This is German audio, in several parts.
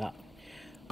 da.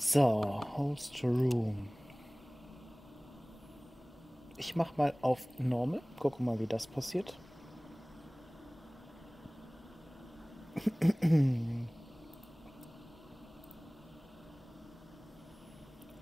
So, Host Room. Ich mach mal auf Normal. Gucke mal, wie das passiert.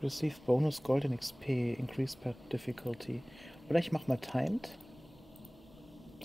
Receive Bonus Golden XP, Increase per Difficulty. Oder ich mach mal Timed.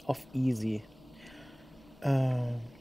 Auf Easy. Äh.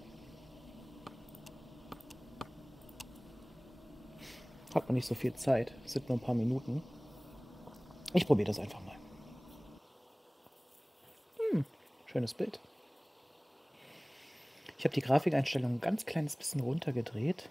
Hat man nicht so viel Zeit. Es sind nur ein paar Minuten. Ich probiere das einfach mal. Hm, schönes Bild. Ich habe die Grafikeinstellung ein ganz kleines bisschen runtergedreht.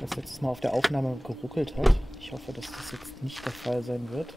Das letztes Mal auf der Aufnahme geruckelt hat. Ich hoffe, dass das jetzt nicht der Fall sein wird.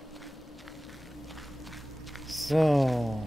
So.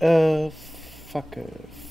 Äh, Fackel,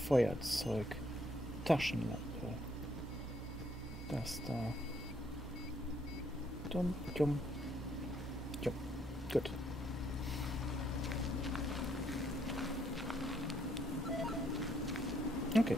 Feuerzeug, Taschenlampe. Das da. Dumm, dumm. Ja, gut. Okay.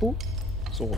Oh, so.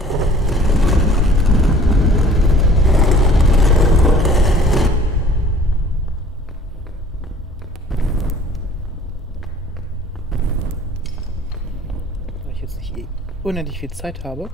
Da ich jetzt nicht eh unendlich viel Zeit habe.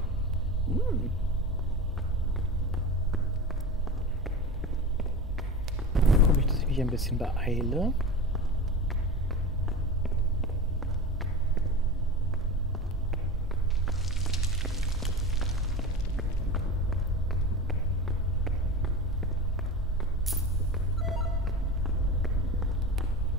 Hm. Ich, dass ich mich ein bisschen beeile.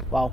Wow.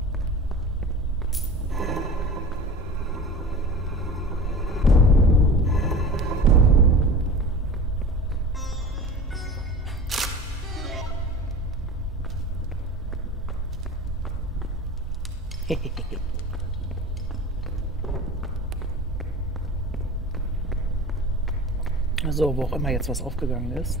So, wo auch immer jetzt was aufgegangen ist.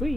Hui.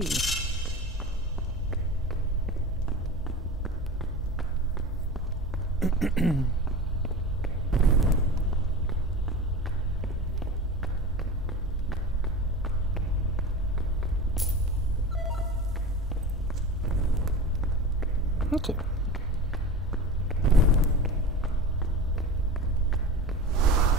Okay.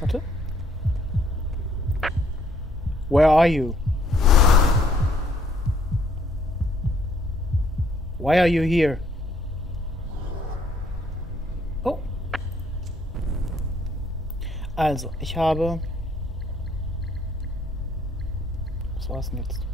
Warte. Where are you? Why are you here? Oh. Also, ich habe... Was war's denn jetzt?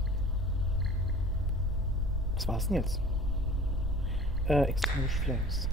Was war's denn jetzt? Äh, Extinguish Flames.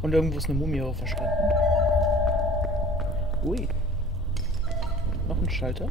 Und irgendwo ist eine Mumie verschwunden. Ui. Noch ein Schalter.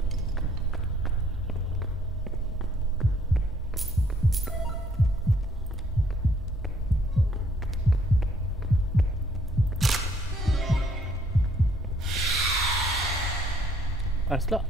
Alles klar.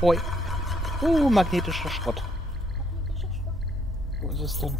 Ui. Uh, magnetischer Schrott. Wo ist es denn?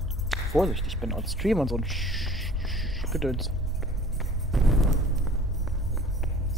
Vorsicht, ich bin on Stream und so ein Sch Sch Gedöns.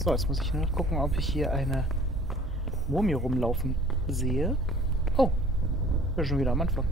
So, jetzt muss ich nur noch gucken, ob ich hier eine Mumie rumlaufen sehe. Oh, wir sind schon wieder am Anfang.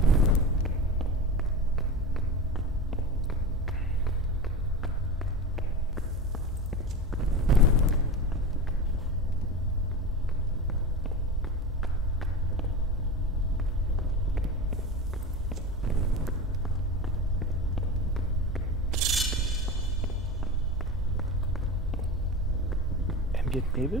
Ambient Nebel?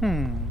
Hm.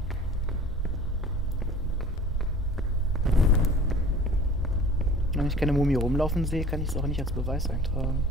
Wenn ich keine Mumie rumlaufen sehe, kann ich es auch nicht als Beweis eintragen.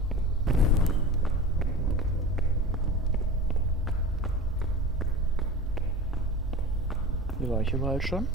Hier war ich überall schon.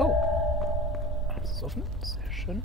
Oh. Das ist offen. Sehr schön.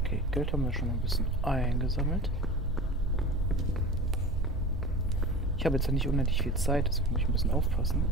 Okay, Geld haben wir schon ein bisschen eingesammelt. Ich habe jetzt ja nicht unendlich viel Zeit, deswegen muss ich ein bisschen aufpassen.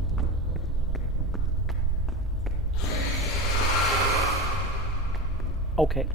Okay.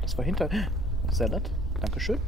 Das war hinter... Salat. Dankeschön.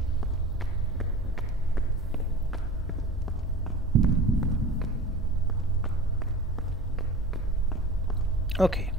Okay.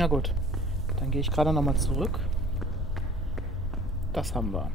Na gut. Dann gehe ich gerade nochmal zurück. Das haben wir.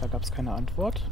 Da gab es keine Antwort.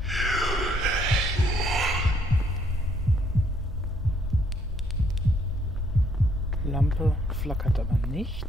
Lampe flackert aber nicht.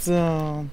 So.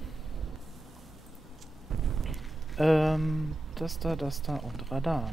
Ähm, das da, das da und Radar.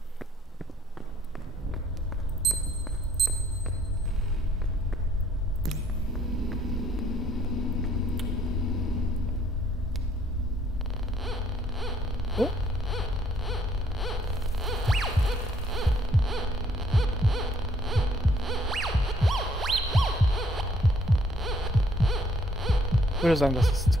Sagen, das ist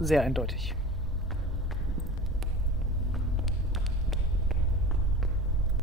sehr eindeutig.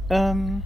Ähm.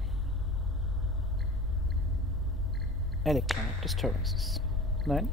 Electronic Disturbances. Nein,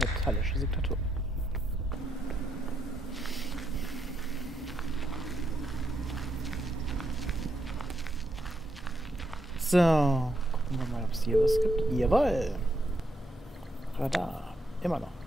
metallische Signatur. So, gucken wir mal, ob es hier was gibt. Jawohl! Radar. Immer noch.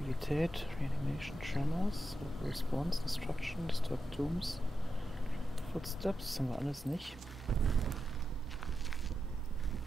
Aktivität, Reanimation, Tremors, Response, Destruction, Disturbed Tombs, Footsteps, das haben wir alles nicht.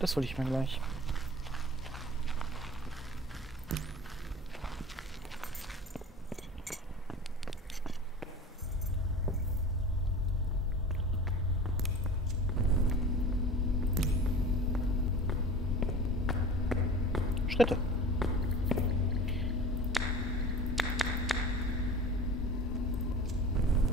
Das hole ich mir gleich.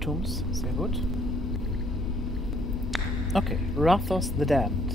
Tombs. Sehr gut. Okay, Rathos the Damned.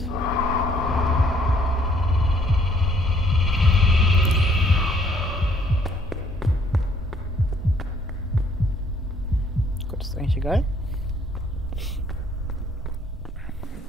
Gut, ist eigentlich egal.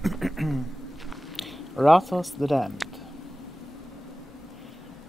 Rathos the Damned.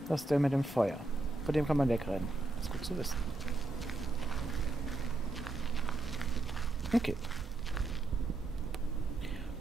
Das ist der mit dem Feuer. Vor dem kann man wegrennen. Das ist gut zu wissen. Okay.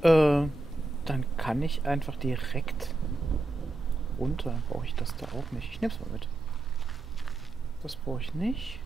Äh, dann kann ich einfach direkt runter. Brauche ich das da auch nicht. Ich nehme es mal mit. Das brauche ich nicht.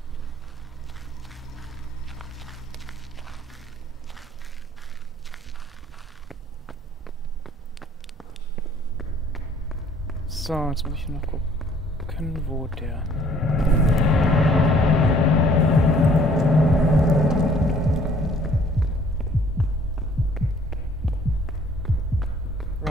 So, jetzt muss ich noch gucken, wo der...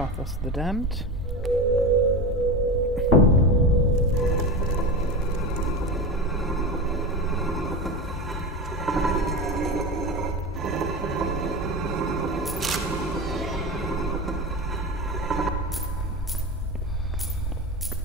Wrath of the Damned.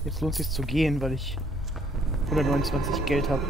Jetzt lohnt es sich zu gehen, weil ich 129 Geld habe.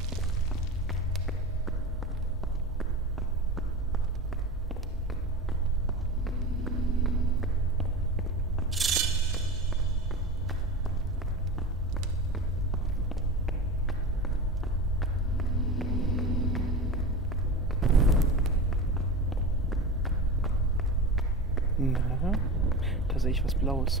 Blaues.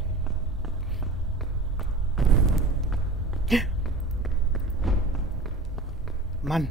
Mann.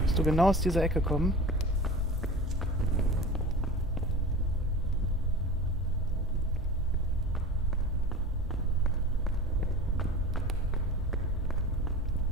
Musst du genau aus dieser Ecke kommen?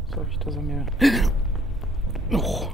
So habe ich das an mir. Oh.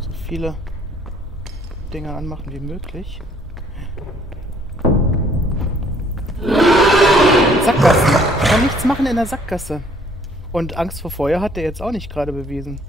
So viele Dinge anmachen wie möglich. Sackgassen. Kann nichts machen in der Sackgasse. Und Angst vor Feuer hat der jetzt auch nicht gerade bewiesen.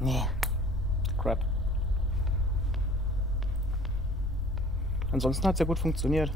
Nee. Crap. Ansonsten hat es ja gut funktioniert.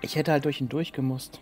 Ich hätte halt durch ihn durchgemusst.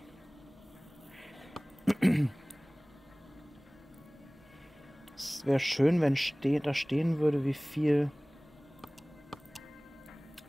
Es wäre schön, wenn ste da stehen würde, wie viel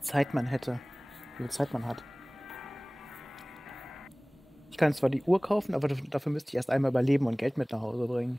Zeit man hätte. Wie viel Zeit man hat. Ich kann zwar die Uhr kaufen, aber dafür müsste ich erst einmal überleben und Geld mit nach Hause bringen.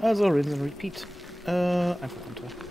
Also, rinse and repeat. Äh, einfach runter.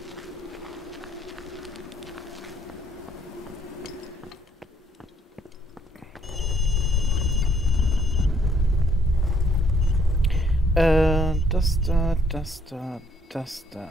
Äh, das da, das da, das da.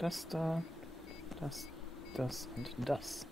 Das da, das, das und das.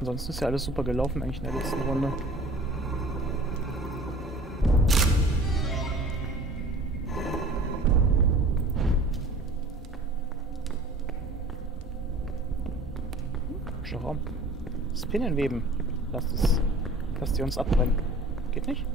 Ansonsten ist ja alles super gelaufen eigentlich in der letzten Runde. Spinnenweben. Lasst es. Lasst sie uns abbrennen. Geht nicht?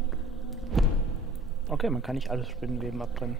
Okay, man kann nicht alles Spinnenweben abbrennen.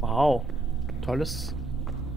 Wow. Tolles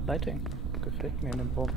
Lighting. Gefällt mir in dem Baum.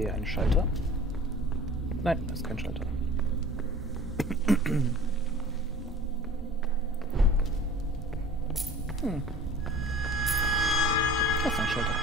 Sehe einen Schalter. Nein, das ist kein Schalter. Hm. Das ist ein Schalter.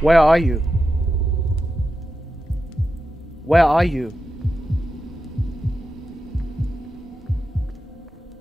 Where are you? Where are you?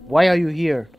Why are you here?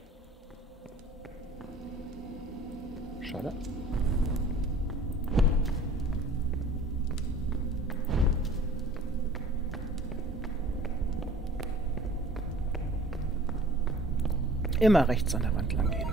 Immer rechts an der Wand lang gehen.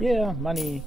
Yeah, money.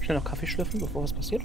Schnell noch Kaffee schlürfen, bevor was passiert.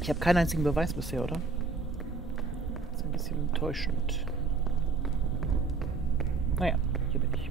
Ich habe keinen einzigen Beweis bisher, oder? Das ist ein bisschen enttäuschend. Naja, hier bin ich.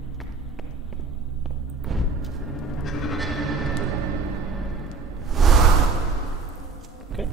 Okay.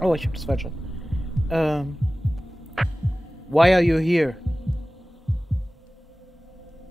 Oh, ich hab das falsche. Ähm. Why are you here?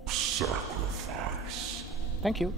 Sacrifice. Thank you.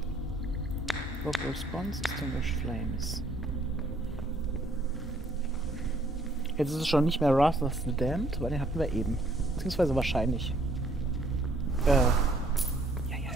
Vocal response, extinguish flames. Jetzt ist es schon nicht mehr Wrath of the Damned, weil den hatten wir eben. Beziehungsweise wahrscheinlich. Äh. Ja, ja,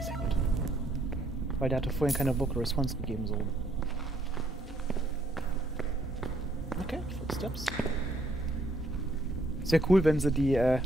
Weil der hatte vorhin keine Vocal Response gegeben, so. Okay, Footsteps. Sehr cool, wenn sie die äh,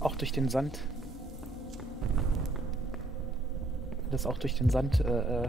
auch durch den Sand. Das auch durch den Sand. Äh,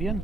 Soll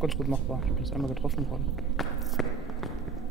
ganz gut machbar. Ich bin jetzt einmal getroffen worden.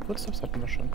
Footsteps hatten wir schon.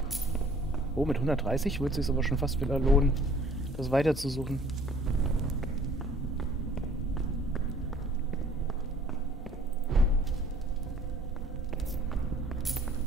Oh, mit 130 wird es sich aber schon fast wieder lohnen, das weiterzusuchen.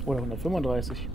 Oder 135.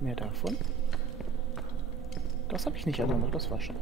Mehr davon. Das habe ich nicht erinnert, das war schon.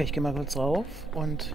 Okay, ich gehe mal kurz rauf und...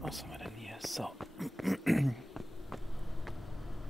Was haben wir denn hier? So.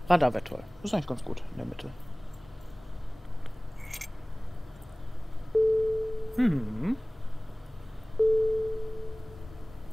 Radar wäre toll. Das ist eigentlich ganz gut in der Mitte. Hm.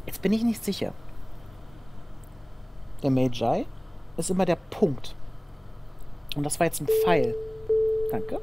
Jetzt bin ich nicht sicher. Der Magi ist immer der Punkt. Und das war jetzt ein Pfeil. Danke.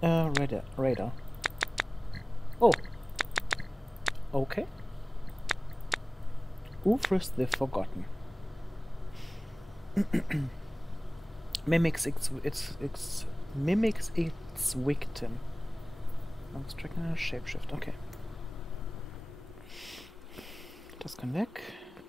Äh, Radar. Radar. Okay. Ufris the Forgotten. mimics its, its, its mimics its victim. Monks Tracker, Shapeshift, okay. Das kann weg.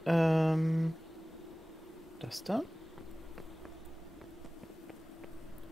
Ähm, das da.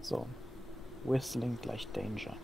So. Whistling gleich Danger.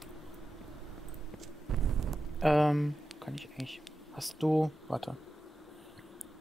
Ähm, kann ich eigentlich... Hast du... Warte.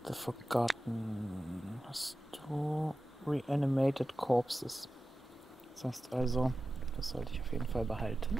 The Forgotten. Hast du... Reanimated Corpses. Das heißt also, das sollte ich auf jeden Fall behalten.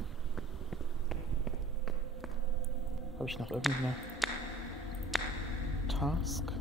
Habe ich noch irgendeine Task?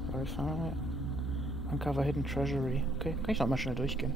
Uncover Hidden Treasury. Okay, kann ich noch mal schnell durchgehen.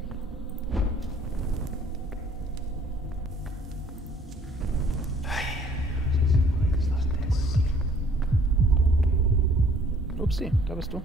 Upsi, da bist du.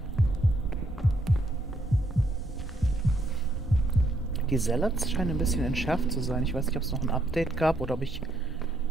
Die Zealots scheinen ein bisschen entschärft zu sein. Ich weiß nicht, ob es noch ein Update gab oder ob ich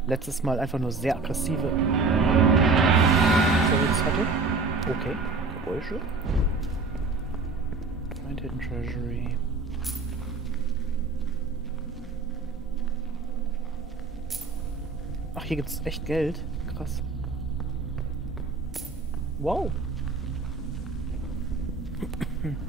letztes Mal einfach nur sehr aggressive Zealots hatte. Okay, Geräusche. Find Hidden Treasury. Ach, hier gibt's echt Geld. Krass. Wow.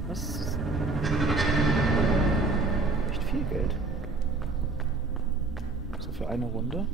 Was? Echt viel Geld. So für eine Runde.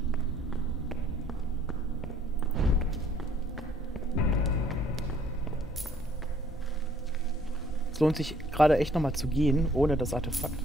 Es lohnt sich gerade echt nochmal zu gehen, ohne das Artefakt.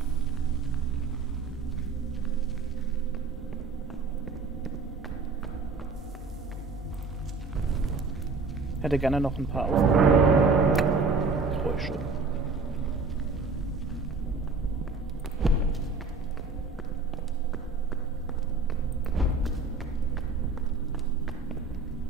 Hätte gerne noch ein paar Geräusche.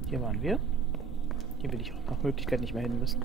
Hier waren wir. Hier will ich auch nach Möglichkeit nicht mehr hin müssen.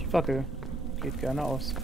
Die Fackel geht gerne aus.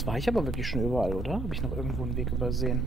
Jetzt war ich aber wirklich schon überall, oder? Habe ich noch irgendwo einen Weg übersehen?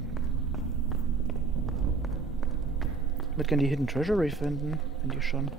Ich würde gerne die Hidden Treasury finden, wenn die schon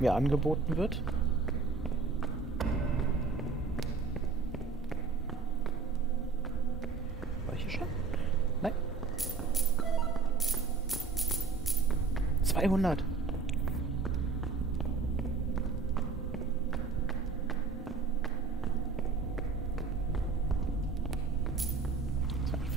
mir angeboten wird. War ich hier schon? Nein. 200.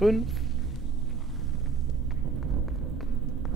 Fünf.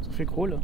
So viel Kohle.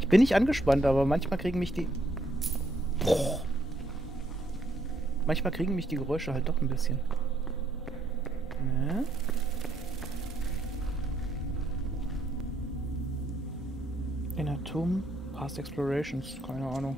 Ich bin nicht angespannt, aber manchmal kriegen mich die... Manchmal kriegen mich die Geräusche halt doch ein bisschen. Ja. In Atom Past Explorations, keine Ahnung.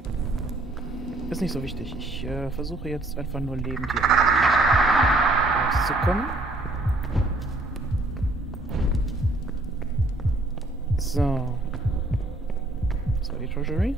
Ist nicht so wichtig. Ich äh, versuche jetzt einfach nur lebend hier rauszukommen. So. Das war die Treasury.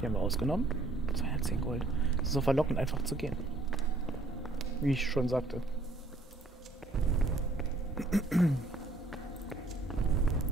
Die haben wir ausgenommen. 210 Gold. Das ist so verlockend, einfach zu gehen. Wie ich schon sagte.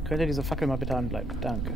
Könnt ihr diese Fackel mal bitte anbleiben? Danke.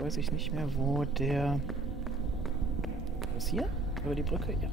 Weiß ich nicht mehr, wo der... Was hier? Über die Brücke? Ja.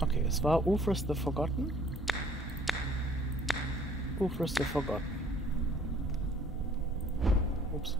Okay, es war Ufris the Forgotten. Ufris the Forgotten. Ups.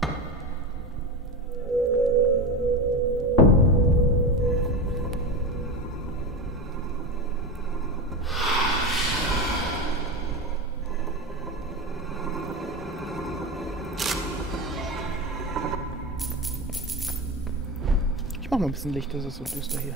Mach mal ein bisschen Licht, das ist so düster hier.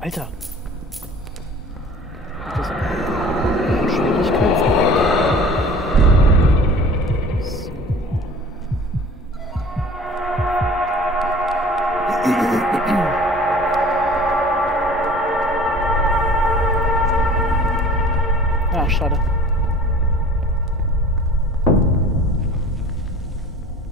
Alter! Das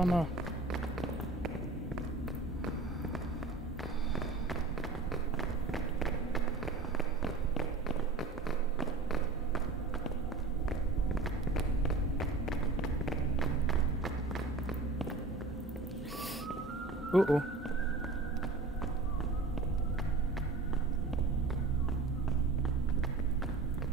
on the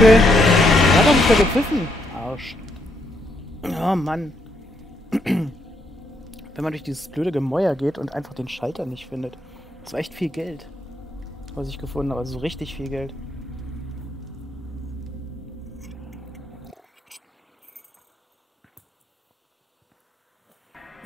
Okay. Er hat doch nicht mehr gepfiffen. Arsch. Oh Mann. Wenn man durch dieses blöde Gemäuer geht und einfach den Schalter nicht findet. Das war echt viel Geld. Was ich gefunden habe. Also so richtig viel Geld.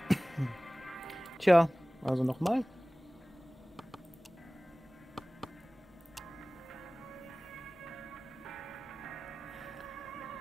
Tja, also nochmal.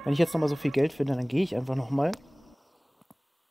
Wenn ich jetzt nochmal so viel Geld finde, dann gehe ich einfach nochmal.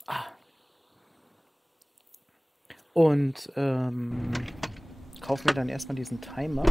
Ah. Und ähm, kaufe mir dann erstmal diesen Timer.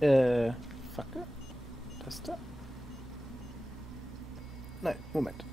Äh, Fackel? Das da? Nein, Moment.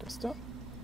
Das da?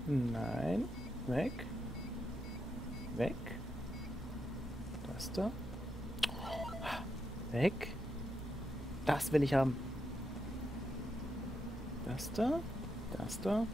Nein. Weg. Weg. Das da. Weg. Das will ich haben. Das da. Das da.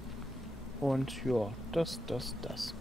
Und ja, das, das, das.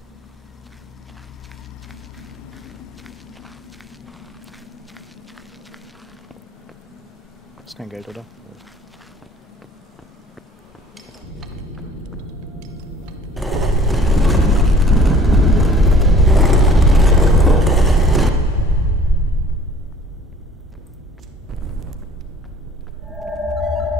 Das ist kein Geld, oder?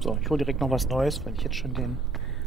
So, ich hole direkt noch was Neues. Wenn ich jetzt schon den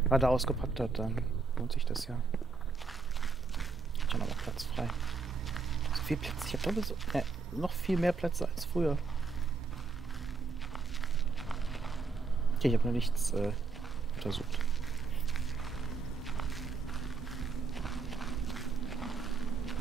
Radar ausgepackt habe, dann lohnt sich das ja. Ich habe noch Platz frei. So viel Platz. Ich habe so, äh, noch viel mehr Plätze als früher. Okay, ich habe noch nichts äh, untersucht.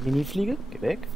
Mini-Fliege, geh weg.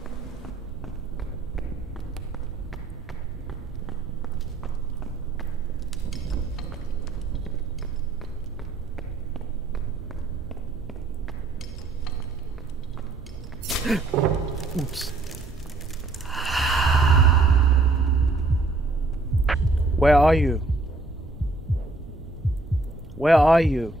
Are you?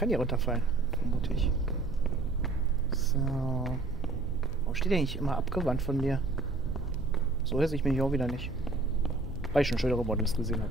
Kann hier runterfallen. Vermute ich. So. Warum steht der nicht immer abgewandt von mir? So bin ich auch wieder nicht. Weil ich schon schönere Models gesehen habe.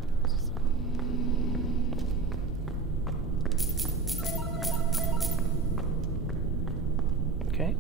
Okay.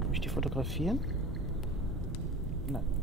Kann ich die fotografieren? Nein.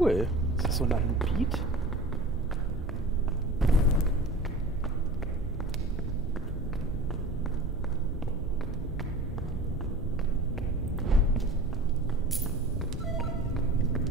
Cool. Ist das so ein Beat?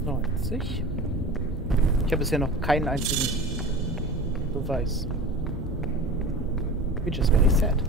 neunzig. Ich habe bisher noch keinen einzigen Beweis. Which is very sad.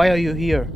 Why are you here?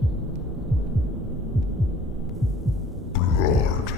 Blood.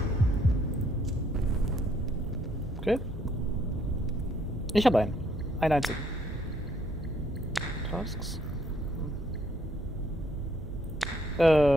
Okay. Ich habe einen. Einen einzigen. Tasks. Äh.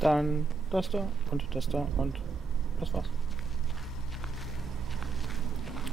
Dann das da und das da und das war's.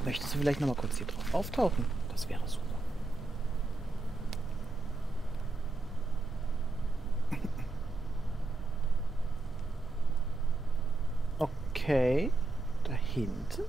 Möchtest du vielleicht noch mal kurz hier drauf auftauchen? Das wäre super. Okay. Da hinten?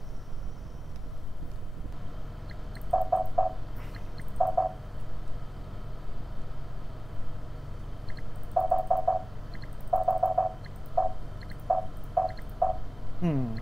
Hm.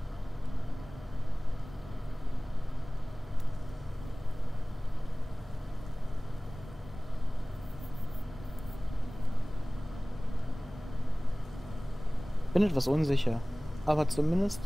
Bin etwas unsicher, aber zumindest.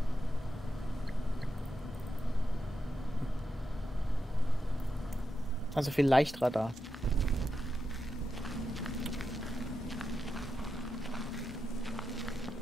Also vielleicht Radar.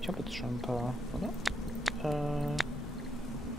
Ich habe jetzt schon ein paar, oder? Äh.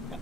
Ja.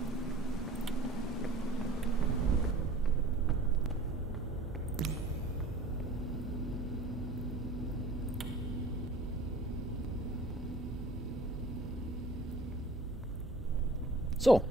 So.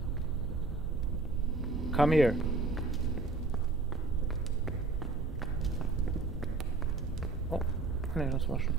Come here. Oh, ne, das war schon.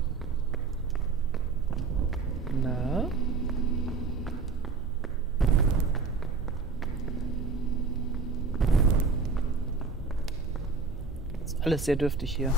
Na? Ist alles sehr dürftig hier.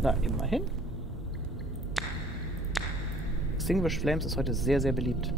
Na, immerhin. Extinguished Flames ist heute sehr, sehr beliebt.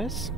Beweis.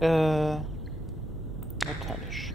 Äh, metallisch.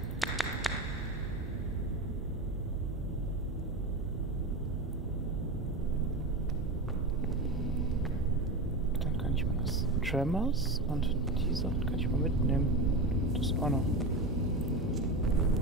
Dann kann ich mal das Tremors und die Sachen kann ich mal mitnehmen. Das auch noch.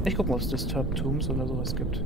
Ich guck mal, ob es Disturbed Tombs oder sowas gibt.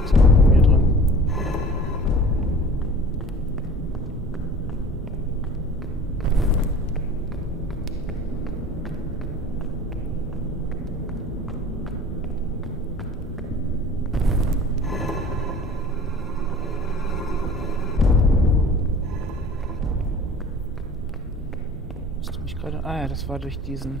Das war durch diesen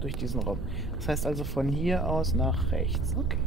durch diesen Raum. Das heißt also von hier aus nach rechts. Okay.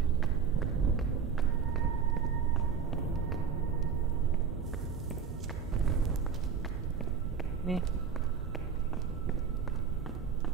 Nee.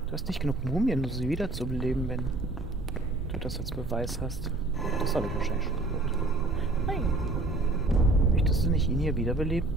Du hast nicht genug Mumien, um sie wiederzubeleben, wenn du das als Beweis hast. Das habe ich wahrscheinlich schon gehört. Nein. Möchtest du nicht ihn hier wiederbeleben?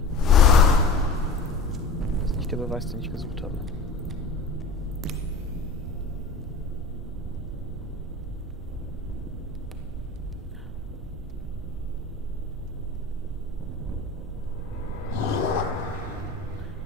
Das ist nicht der Beweis, den ich gesucht habe.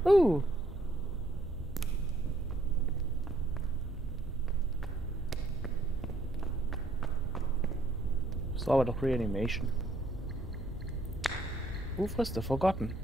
Uh. Das war aber doch Reanimation. Rufus the Forgotten.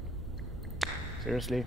Seriously.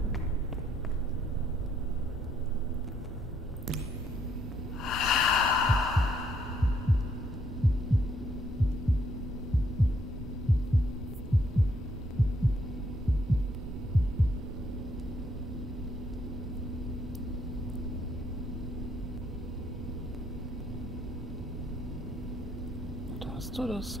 Hast du das?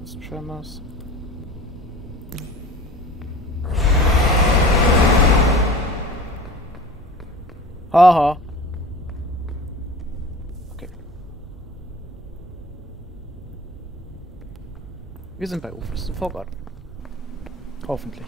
Das Tremors. Haha. Okay. Wir sind bei Ufos Vorgarten. Hoffentlich.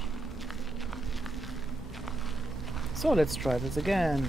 So, let's try this again.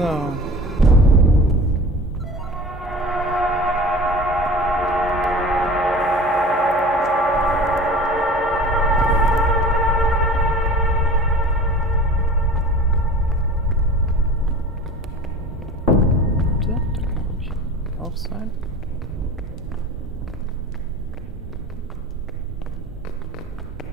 So.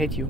hate you.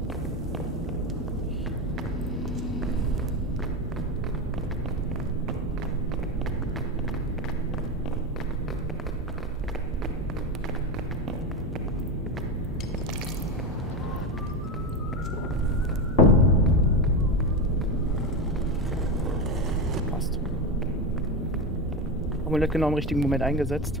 Amulett genau im richtigen Moment eingesetzt.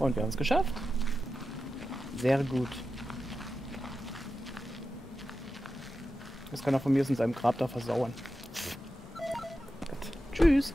Und wir haben es geschafft. Sehr gut. Das kann er von mir in seinem Grab da versauern. Gut. Tschüss.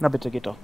Na bitte, geht doch.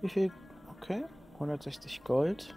Wie viel? Okay. 160 Gold.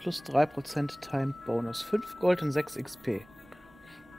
Plus 3% Time Bonus. 5 Gold und 6 XP.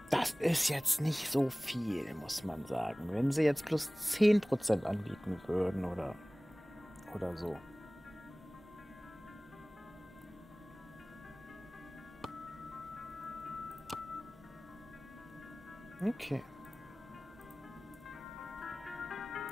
Das ist jetzt nicht so viel, muss man sagen. Wenn sie jetzt plus 10% anbieten würden oder, oder so. Okay.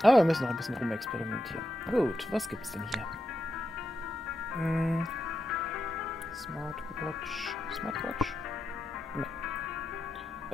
Aber wir müssen noch ein bisschen rumexperimentieren. Gut, was gibt's denn hier? Hm. Smartwatch. Smartwatch? Ne.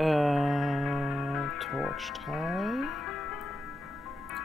Äh, Torch 3.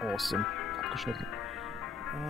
Awesome. Abgeschnitten.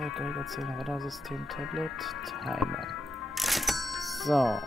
Äh, Geigerzähler, Radarsystem, Tablet, Timer. So.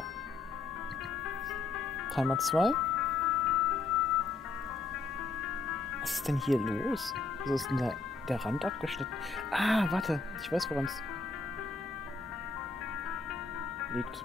Timer 2. Was ist denn hier los? Wieso ist denn der, der Rand abgeschnitten? Ah, warte. Ich weiß, woran es liegt.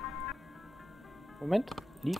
Moment. Lief.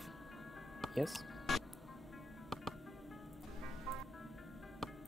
Yes.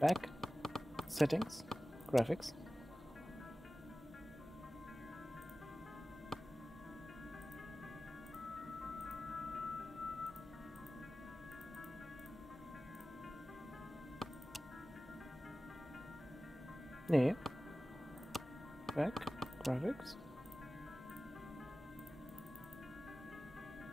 Back. Settings. Graphics.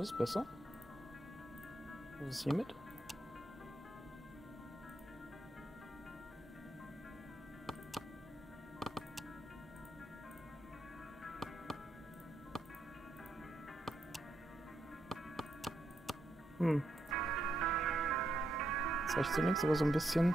Das ist besser. Was ist hiermit? Hm. Das reicht so links, aber so ein bisschen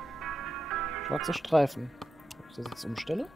schwarze Streifen. Wenn ich das jetzt umstelle.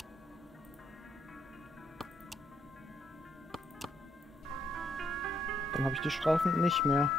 Dann habe ich die Streifen nicht mehr.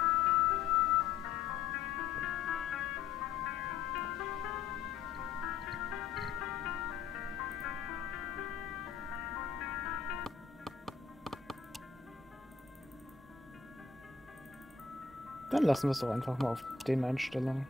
Dann lassen wir es doch einfach mal auf den Einstellungen.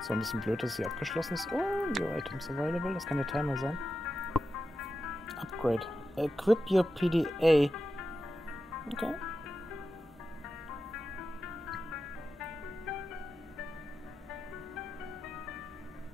So, ein bisschen blöd, dass sie abgeschlossen ist. Oh, your items available. Das kann der Timer sein. Upgrade. Equip your PDA. Okay.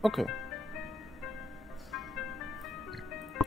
Okay.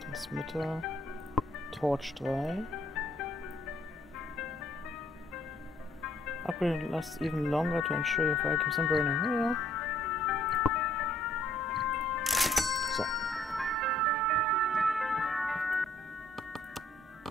Transmitter. Torch 3. Upgrade lasts even longer to ensure your fire keeps on burning. Ja.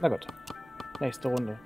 Na gut. Nächste Runde.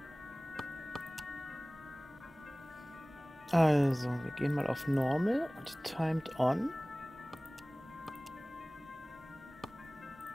Also, wir gehen mal auf Normal und Timed On.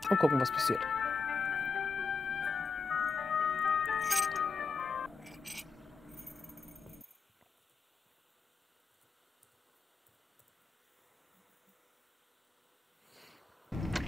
Und gucken, was passiert.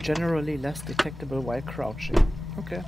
Generally less detectable while crouching. Okay.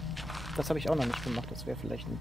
Das habe ich auch noch nicht gemacht. Das wäre vielleicht ein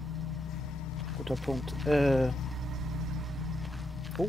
guter Punkt. Äh. Oh.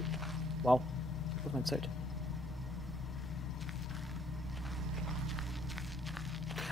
Wow. Wo ist mein Zelt?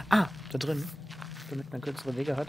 Ah, da drin. Damit man kürzere Wege hat.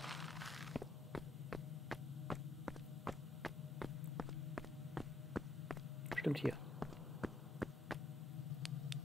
Stimmt hier.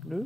Nö.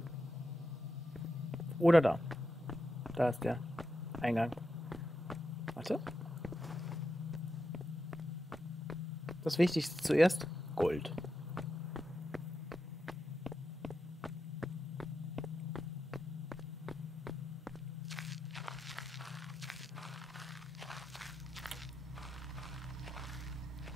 Oder da. Da ist der Eingang. Warte. Das Wichtigste zuerst.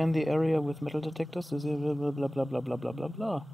Scan the area with metal detectors. Bla bla bla bla bla bla bla bla.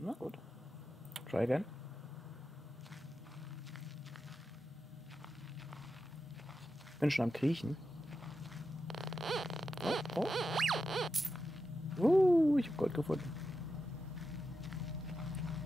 Na gut. Try again. Ich bin schon am Kriechen. Oh, oh. Uh, ich habe Gold gefunden.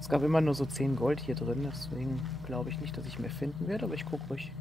Es gab immer nur so 10 Gold hier drin, deswegen glaube ich nicht, dass ich mehr finden werde, aber ich gucke ruhig.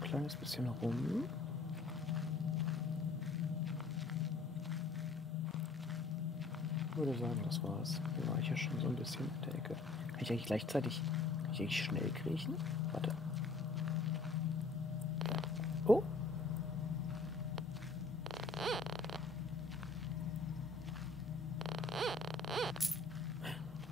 Ein kleines bisschen rum. Ich würde sagen, das war's. Hier war ich ja schon so ein bisschen in der Ecke. Kann ich eigentlich gleichzeitig kann ich eigentlich schnell kriechen? Warte. Oh.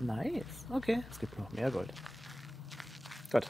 Nice. Okay, es gibt noch mehr Gold. Gut.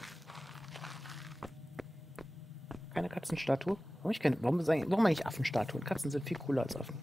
Katzenstatue? Warum, ich keine, warum, sagen, warum eigentlich Affenstatuen? Katzen sind viel cooler als Affen.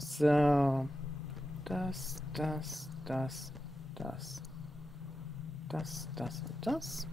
So. Das, das, das, das. Das, das und das.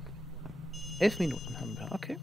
Elf Minuten haben wir, okay.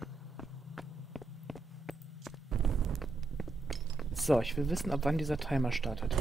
So, ich will wissen, ab wann dieser Timer startet.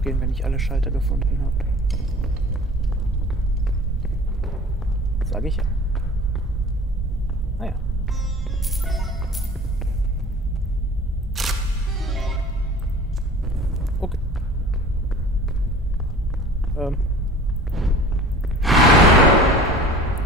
Aufgehen, wenn ich alle Schalter gefunden habe. Sag ich ja. Naja. Okay. Ähm.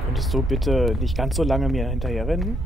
Könntest du bitte nicht ganz so lange mir hinterher rennen?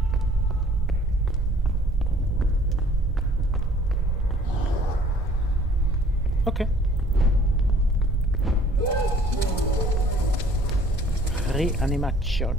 Reanimation.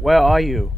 Where are you?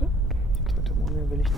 Die dritte Mumie will ich nicht.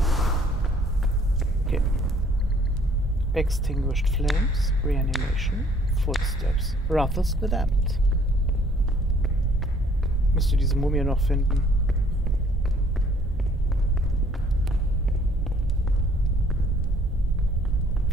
Okay. Extinguished flames, reanimation, footsteps. Rathus the Damned. Müsste diese Mumie noch finden.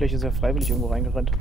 Vielleicht ist er freiwillig irgendwo reingerannt.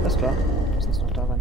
Alles klar, lass uns noch da rein.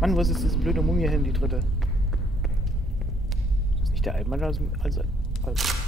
Mann, wo ist jetzt diese blöde Mumie hin, die dritte? der einmal also, also, also.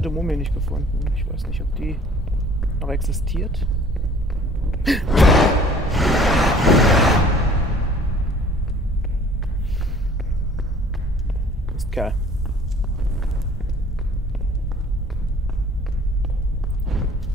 Dritte Mumie nicht gefunden. Ich weiß nicht, ob die noch existiert. Ist geil.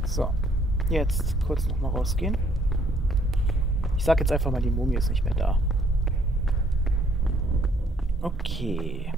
So, jetzt kurz noch mal rausgehen. Ich sag jetzt einfach mal, die Mumie ist nicht mehr da. Okay.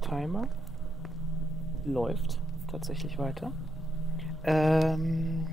Timer läuft tatsächlich weiter. Ähm.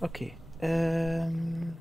Okay. Ähm.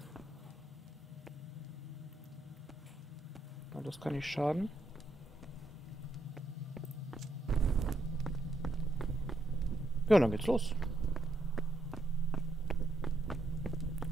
Das kann nicht schaden. Ja, dann geht's los.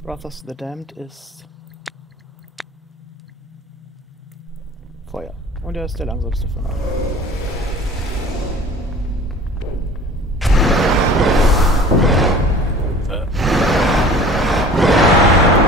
Brothers the Damned ist Feuer. Und er ist der langsamste von allen.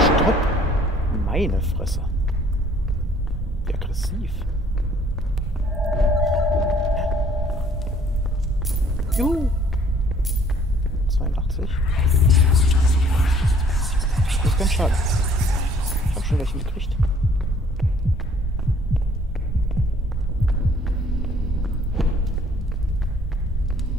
Stopp! Meine Fresse. Wie aggressiv. Juhu! 82. Das ist ganz schade. Ich hab schon welchen gekriegt.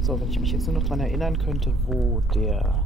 So, wenn ich mich jetzt nur noch dran erinnern könnte, wo der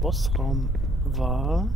Bossraum war.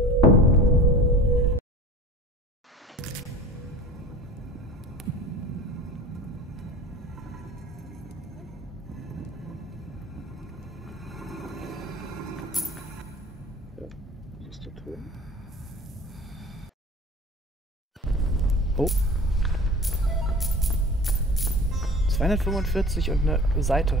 245 und eine Seite.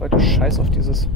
Leute, scheiß auf dieses.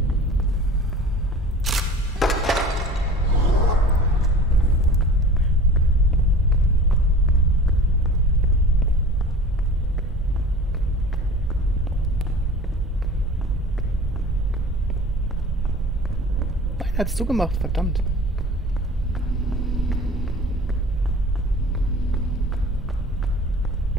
Nein, hat's zugemacht, verdammt.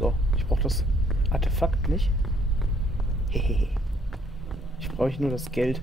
So, ich brauche das Artefakt nicht. Hehehe. Ich brauche nur das Geld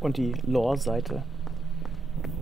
und die Lore-Seite.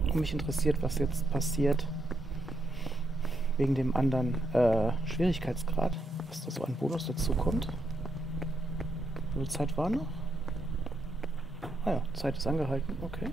Und mich interessiert, was jetzt passiert wegen dem anderen äh, Schwierigkeitsgrad, was da so an Bonus dazu kommt. Wie viel Zeit war noch? Ah ja, Zeit ist angehalten, okay.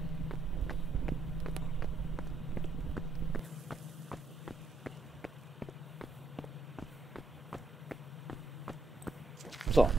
So.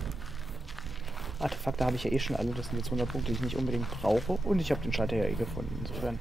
Artefakte habe ich ja eh schon alle. Das sind jetzt 100 Punkte, die ich nicht unbedingt brauche. Und ich habe den Schalter ja eh gefunden. Insofern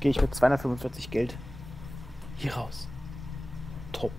gehe ich mit 245 Geld hier raus. Top.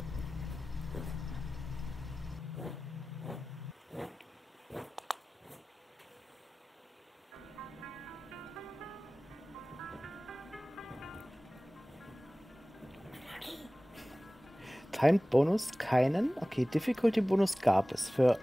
Timed Bonus keinen. Okay, Difficulty Bonus gab es für,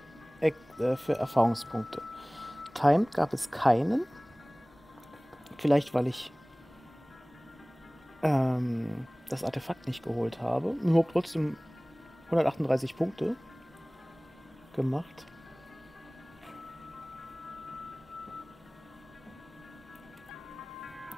für Erfahrungspunkte. Timed gab es keinen. Vielleicht, weil ich ähm, das Artefakt nicht geholt habe. Ich habe trotzdem 138 Punkte gemacht.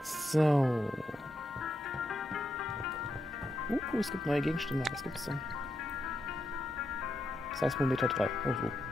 So. Uh, es gibt neue Gegenstände. Was gibt es denn? Seismometer 3. Oh, so.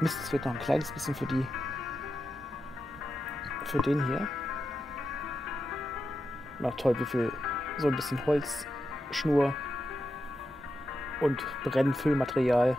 Mist, es wird noch ein kleines bisschen für die... Für den hier. Na toll, wie viel so ein bisschen Holzschnur und Brennfüllmaterial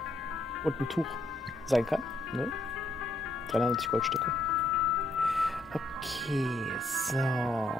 und ein Tuch sein kann. Ne? 390 Goldstücke. Okay, so.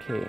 Okay,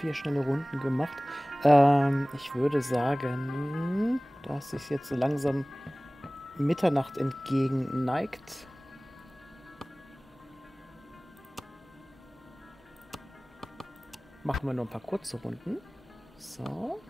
vier schnelle Runden gemacht. Ähm, ich würde sagen, dass sich jetzt so langsam Mitternacht entgegen neigt. Machen wir noch ein paar kurze Runden. So.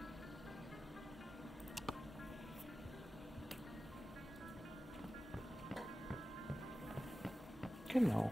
Genau.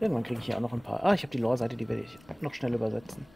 Irgendwann kriege ich hier auch noch ein paar. Ah, ich habe die Lore-Seite, die werde ich noch schnell übersetzen.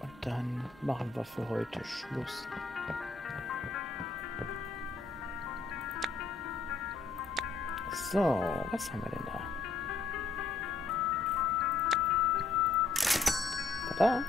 Und dann machen wir für heute Schluss. So, was haben wir denn da? Tada!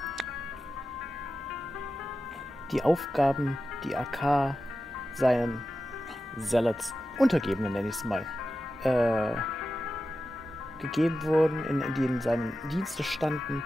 Die Aufgaben, die AK seinen Zealots Untergebenen, nenne ich es mal, äh, gegeben wurden, in, in die in Dienste standen,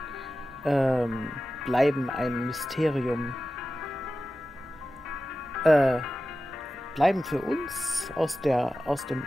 ähm, bleiben ein Mysterium. Äh, bleiben für uns aus, der, aus dem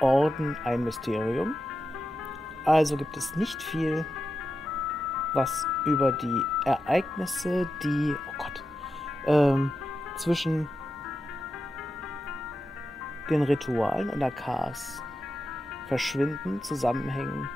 Orden ein Mysterium. Also gibt es nicht viel, was über die Ereignisse, die, oh Gott, ähm, zwischen den Ritualen und der Chaos verschwinden, zusammenhängen.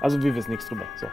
Also wir wissen nichts drüber. So.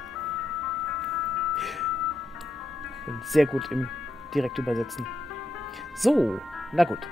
Bin sehr gut im direkt übersetzen. So, na gut.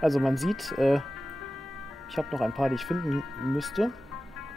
Also man sieht, äh, ich habe noch ein paar, die ich finden müsste.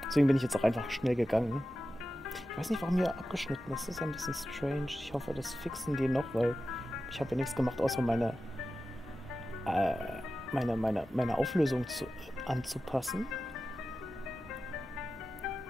Deswegen bin ich jetzt auch einfach schnell gegangen. Ich weiß nicht, warum hier abgeschnitten ist. Das ist ein bisschen strange. Ich hoffe, das fixen die noch, weil ich habe ja nichts gemacht, außer meine, äh, meine, meine, meine Auflösung zu, anzupassen.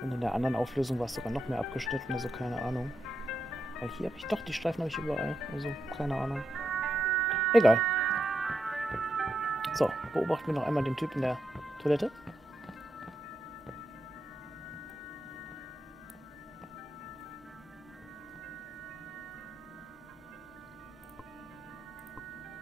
Und in der anderen Auflösung war es sogar noch mehr abgeschnitten, also keine Ahnung. Weil hier habe ich doch, die Streifen habe ich überall. Also keine Ahnung. Egal. So, beobachten wir noch einmal den Typ in der Toilette.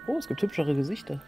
Oh, es gibt hübschere Gesichter.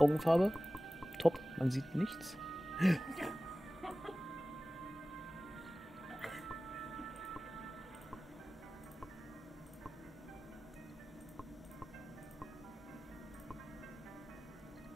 Augenfarbe. Top, man sieht nichts.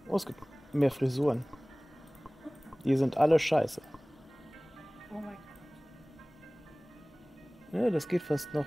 Oh, es gibt mehr Frisuren. Die sind alle scheiße. Oh mein Gott. Ja, das geht fast noch.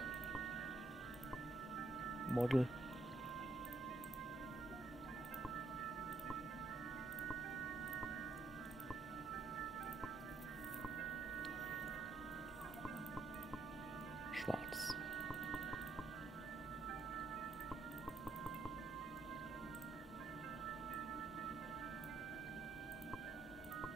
Model.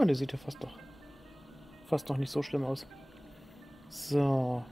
Oh, der sieht ja fast doch fast noch nicht so schlimm aus. So,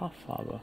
Haarfarbe.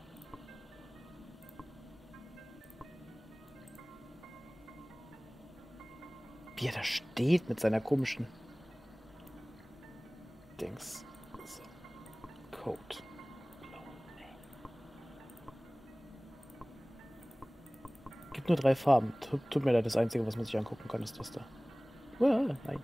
Wie er da steht mit seiner komischen Dings. So. Coat. Gibt nur drei Farben. Tut, tut mir leid, das Einzige, was man sich angucken kann, ist das da. Oh, nein.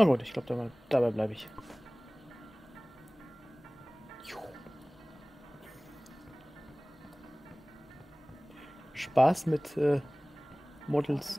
Na gut, ich glaube, dabei, bleibe ich. Spaß mit äh, Models.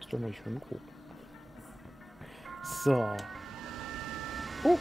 Ist doch nicht hingucken. So. Oh.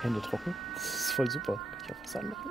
Hände trocken. Das ist voll super. Kann ich auch was anmachen?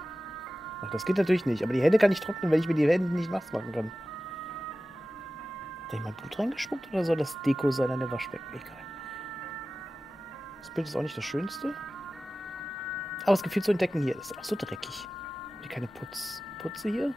Ach, das geht natürlich nicht. Aber die Hände kann ich trocknen, wenn ich mir die Hände nicht nass machen kann. Hat da jemand Blut reingespuckt oder soll das Deko sein an der Waschbecken? Egal. Das Bild ist auch nicht das Schönste. Aber es gibt viel zu entdecken hier. Das ist auch so dreckig. Hier keine Putz, Putze hier?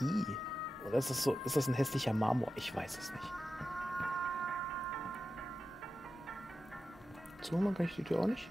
I. Oder ist das so, ist das ein hässlicher Marmor? Ich weiß es nicht. Zumachen kann ich die Tür auch nicht?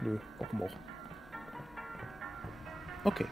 Nö, warum auch? Okay.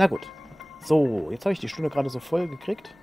Na gut. So, jetzt habe ich die Stunde gerade so voll gekriegt.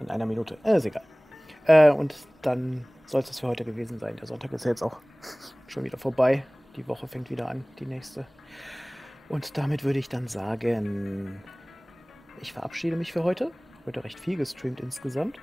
In einer Minute. Äh, ist egal. Äh, und dann soll es das für heute gewesen sein. Der Sonntag ist ja jetzt auch schon wieder vorbei. Die Woche fängt wieder an, die nächste. Und damit würde ich dann sagen, ich verabschiede mich für heute. Heute recht viel gestreamt insgesamt.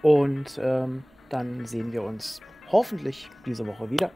Und ähm, dann sehen wir uns hoffentlich diese Woche wieder.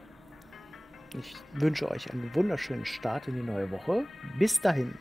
Ich wünsche euch einen wunderschönen Start in die neue Woche. Bis dahin.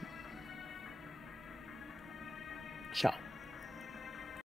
Tchau.